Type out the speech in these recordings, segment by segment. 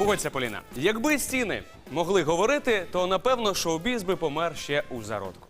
Погодься, Поліна. Якби стіни могли говорити, то напевно шоу-біз би помер ще у зародку.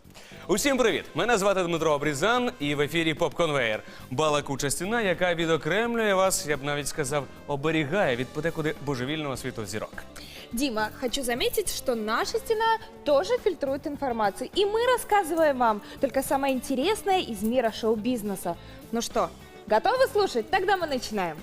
Усім привіт! Мене звати Дмитро Обрізан, і в ефірі Поп-Конвеєр. Балакуча стіна, яка відокремлює вас, я б навіть сказав, оберігає від подекуди божевільного світу зірок. Дима, хочу заметить, что наша стена тоже фильтрует информацию. И мы рассказываем вам только самое интересное из мира шоу-бизнеса. Ну что, готовы слушать? Тогда мы начинаем.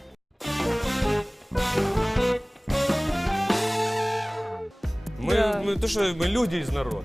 Ми, Да. ми то, що ми люди із народу.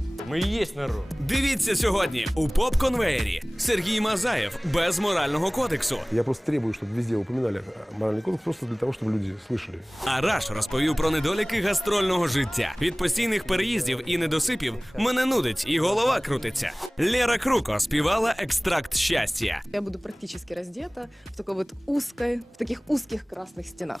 Ми і є народ. Дивіться сьогодні у поп-конвеєрі Сергій Мазаєв без морального кодексу. Я просто требую, чтобы везде упоминали э, моральный кодекс, просто для того, чтобы люди слышали. Араш розповів про недоліки гастрольного життя. Від постійних переїздів і недосипів мене нудить і голова крутиться. Лера Круко співала екстракт щастя. Я буду практически раздета в такой вот узкой, в таких узких красных стенах.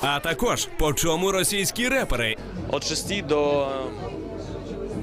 А також по чому російські репери от 6 до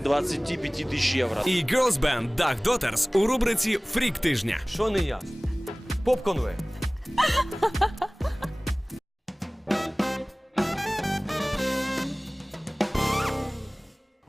25 тисяч євро. і girls band Duck Daughters у рубриці Фрік тижня. Що не я? Поп-конвеєр.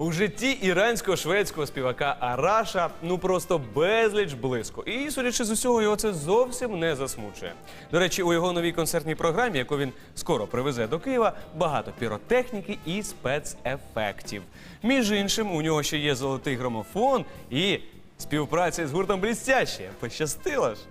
У житті ірансько-шведського співака Араша ну просто безліч близько. І, судячи з усього, його це зовсім не засмучує. До речі, у його новій концертній програмі, яку він скоро привезе до Києва, багато піротехніки і спецефектів. Між іншим, у нього ще є золотий грамофон і співпраця з гуртом Блістяще. Пощастило ж.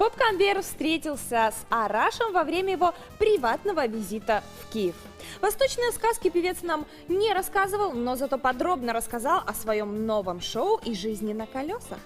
Поп-конвейер встретился с Арашем во время его приватного визита в Киев. Восточные сказки певец нам не рассказывал, но зато подробно рассказал о своем новом шоу и жизни на колесах.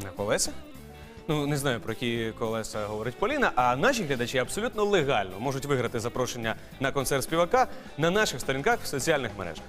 На колесах? Ну, не знаю, про які колеса говорить Поліна, а наші глядачі абсолютно легально можуть виграти запрошення на концерт співака на наших сторінках в соціальних мережах.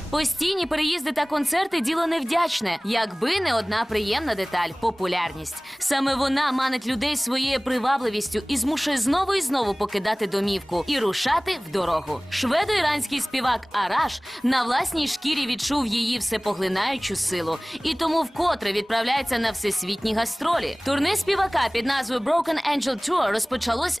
Постійні переїзди та концерти діло невдячне, якби не одна приємна деталь популярність. Саме вона манить людей своєю привабливістю і змушує знову і знову покидати домівку і рушати в дорогу. Шведо-іранський співак Араш на власній шкірі відчув її всепоглинаючу силу і тому вкотре відправляється на всесвітні гастролі. Турне співака під назвою Broken Angel Tour розпочалось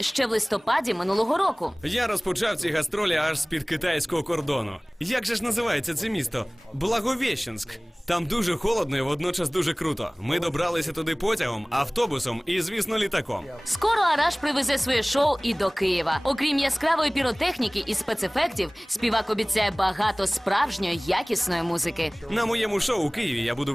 ще в листопаді минулого року. Я розпочав ці гастролі аж з-під китайського кордону. Як же ж називається це місто? Благовещенськ. Там дуже холодно і водночас дуже круто. Ми добралися туди потягом, автобусом і, звісно, літаком. Скоро Араш привезе своє шоу і до Києва. Окрім яскравої піротехніки і спецефектів, співак обіцяє багато справжньої якісної музики. На моєму шоу у Києві я буду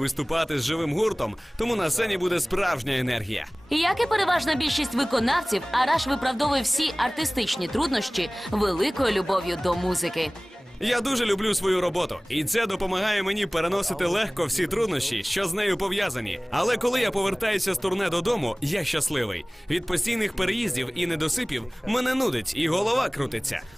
виступати з живим гуртом, тому на сцені буде справжня енергія. Як і переважна більшість виконавців, Араш виправдовує всі артистичні труднощі великою любов'ю до музики. Я дуже люблю свою роботу, і це допомагає мені переносити легко всі труднощі, що з нею пов'язані. Але коли я повертаюся з турне додому, я щасливий. Від постійних переїздів і недосипів мене нудить, і голова крутиться.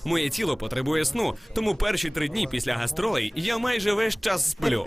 Моє тіло потребує сну, тому перші три дні після гастролей я майже весь час сплю.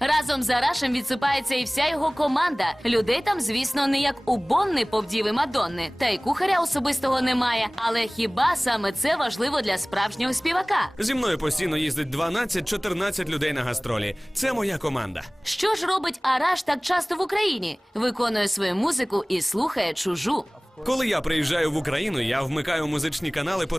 Разом з Арашем відсипається і вся його команда. Людей там, звісно, не як у Бонни повдіви Мадонни, та й кухаря особистого немає. Але хіба саме це важливо для справжнього співака? Зі мною постійно їздить 12-14 людей на гастролі. Це моя команда. Що ж робить Араш так часто в Україні? Виконує свою музику і слухає чужу. Коли я приїжджаю в Україну, я вмикаю музичні канали по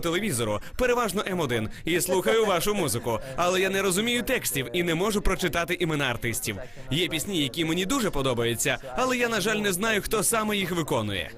телевізору, переважно М1, і слухаю вашу музику. Але я не розумію текстів і не можу прочитати імена артистів. Є пісні, які мені дуже подобаються, але я, на жаль, не знаю, хто саме їх виконує.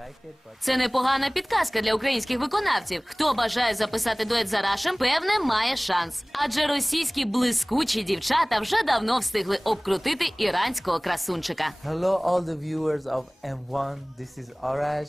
Це непогана підказка для українських виконавців. Хто бажає записати дует з Арашем, певне, має шанс. Адже російські блискучі дівчата вже давно встигли обкрутити іранського красунчика. Hello, all the viewers of M1. This is Arash,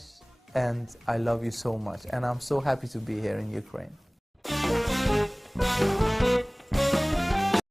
and I love you so much. And I'm so happy to be here in Ukraine.